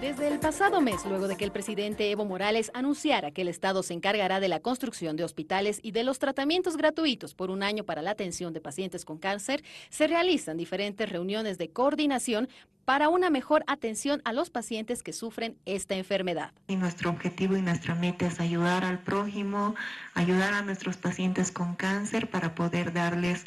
Desde el pasado mes, luego de que el presidente Evo Morales anunciara que el Estado se encargará de la construcción de hospitales y de los tratamientos gratuitos por un año para la atención de pacientes con cáncer, se realizan diferentes reuniones de coordinación para una mejor atención a los pacientes que sufren esta enfermedad. Y nuestro objetivo y nuestra meta es ayudar al prójimo, ayudar a nuestros pacientes con cáncer para poder darles,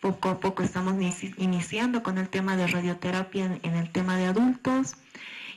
poco a poco estamos iniciando con el tema de radioterapia en el tema de adultos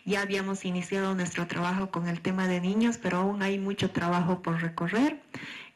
ya habíamos iniciado nuestro trabajo con el tema de niños, pero aún hay mucho trabajo por recorrer.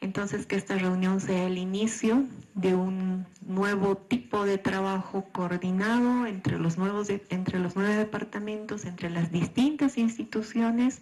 Entonces, que esta reunión sea el inicio de un nuevo tipo de trabajo coordinado entre los, nuevos, entre los nueve departamentos, entre las distintas instituciones,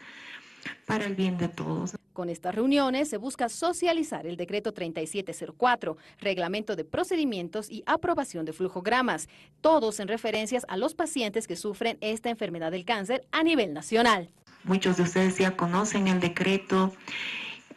para el bien de todos. Con estas reuniones se busca socializar el decreto 3704, reglamento de procedimientos y aprobación de flujogramas, todos en referencias a los pacientes que sufren esta enfermedad del cáncer a nivel nacional. Muchos de ustedes ya conocen el decreto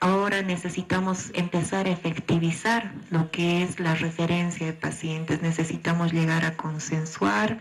Ahora necesitamos empezar a efectivizar lo que es la referencia de pacientes. Necesitamos llegar a consensuar,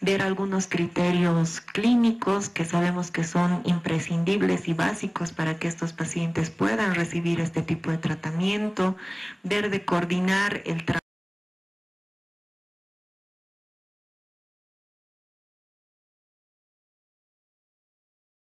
ver algunos criterios clínicos que sabemos que son imprescindibles y básicos para que estos pacientes puedan recibir este tipo de tratamiento, ver de coordinar el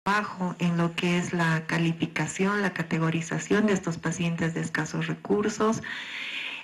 tratamiento en lo que es la calificación, la categorización de estos pacientes de escasos recursos,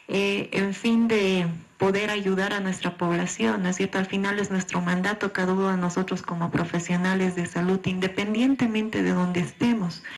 eh, en fin de poder ayudar a nuestra población, ¿no es cierto? Al final es nuestro mandato cada uno de nosotros como profesionales de salud, independientemente de donde estemos.